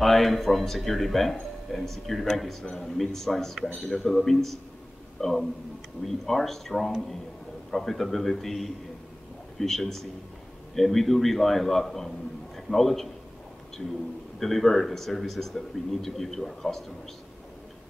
I am from Security Bank, and Security Bank is a mid-sized bank in the Philippines. Um, we are strong in profitability, in efficiency, and we do rely a lot on technology to deliver the services that we need to give to our customers.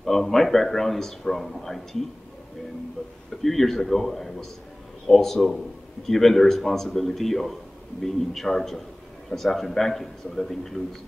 Um, my background is from IT, and a few years ago, I was also given the responsibility of being in charge of transaction banking. So that includes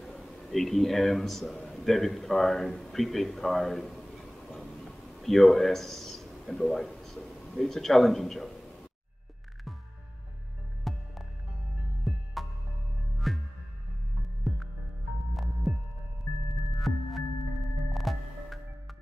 ATMs, uh, debit card, prepaid card, um, POS, and the like. So it's a challenging job.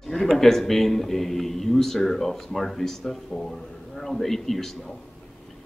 Security Bank has been a user of SmartVista for around eight years now.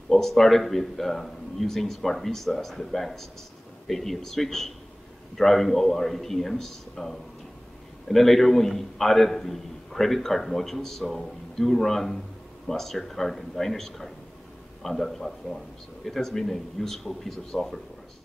Well, started with um, using SmartVista as the bank's ATM switch, driving all our ATMs. Um, and then later we added the credit card module, so we do run MasterCard and Diners Card on that platform. So it has been a useful piece of software for us.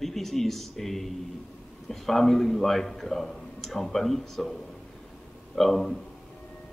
BPC is a family-like um, company, so um,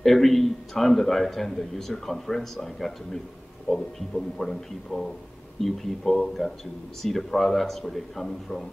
every time that I attend the user conference, I got to meet all the people, important people, new people, got to see the products, where they're coming from,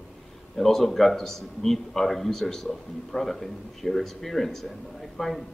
and also got to meet other users of the product and share experience. And I find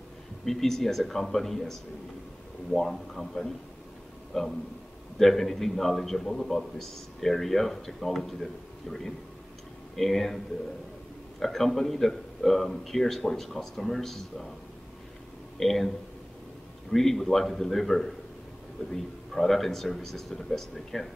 BPC as a company, as a warm company, um, definitely knowledgeable about this area of technology that you're in, and uh, a company that um, cares for its customers. Um, and really would like to deliver the product and services to the best they can.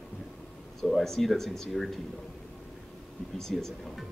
So I see that sincerity of BPC as a company.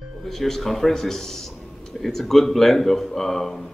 Well, this year's conference is it's a good blend of um,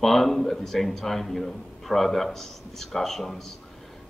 fun at the same time, you know, products, discussions,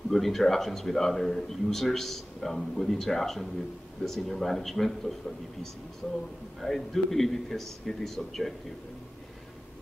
good interactions with other users, um, good interaction with the senior management of BPC. So I do believe it has hit its objective and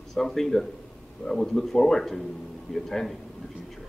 something that I would look forward to be attending in the future.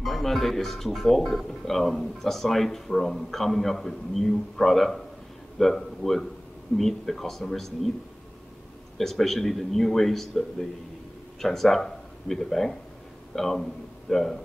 My mandate is twofold. Um, aside from coming up with new product that would meet the customer's need, especially the new ways that they transact with the bank, um, the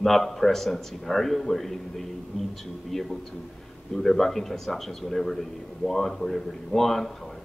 not present scenario wherein they need to be able to do their banking transactions whenever they want, wherever they want, however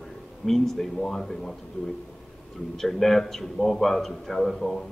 means they want. They want to do it through internet, through mobile, through telephone.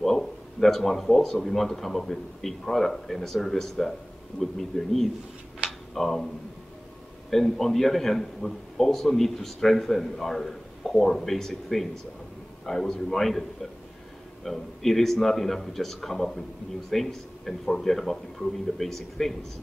Well, that's one fault. So we want to come up with a product and a service that would meet their needs. Um, and on the other hand, we also need to strengthen our core basic things. Um, I was reminded that um, it is not enough to just come up with new things and forget about improving the basic things.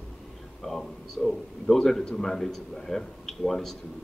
Um, so those are the two mandates that I have. One is to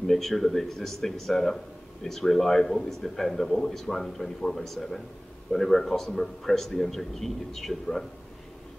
make sure that the existing setup is reliable, is dependable, is running 24 by 7. Whenever a customer press the enter key, it should run.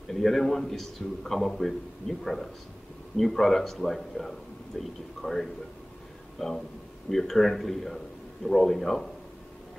And the other one is to come up with new products. New products like um, the e-gift card that um, we are currently uh, rolling out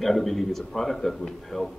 I do believe it's a product that would help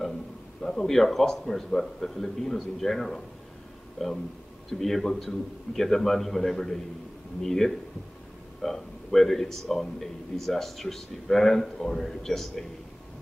um, not only our customers but the Filipinos in general um, to be able to get the money whenever they need it, um, whether it's on a disastrous event or just a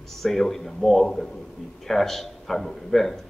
sale in a mall that would be cash type of event,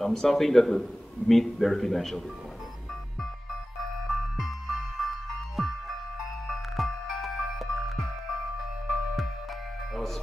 um, something that would meet their financial requirements.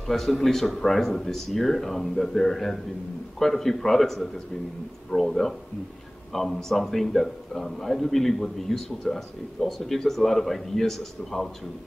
Pleasantly surprised that this year um, that there had been quite a few products that has been rolled out. Mm. Um, something that um, I do believe would be useful to us. It also gives us a lot of ideas as to how to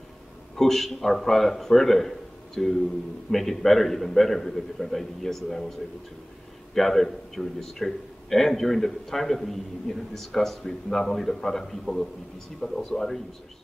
push our product further to make it better, even better with the different ideas that I was able to gather during this trip and during the time that we you know, discussed with not only the product people of BPC but also other users.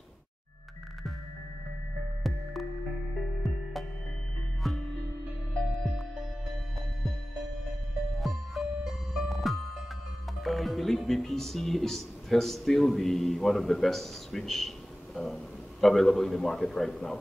Believe BPC is still the one of the best switch um, available in the market right now.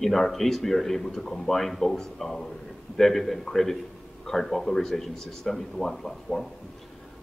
In our case, we are able to combine both our debit and credit card authorization system into one platform.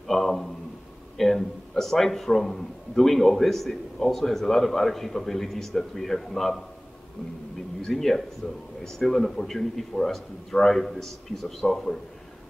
Um, and aside from doing all this, it also has a lot of other capabilities that we have not mm, been using yet. So it's still an opportunity for us to drive this piece of software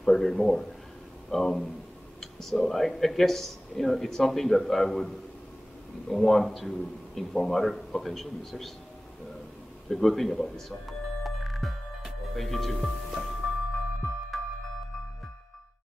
furthermore. Um, so I, I, guess you know it's something that I would want to inform other potential users. Uh, the good thing about this software. Well, thank you too.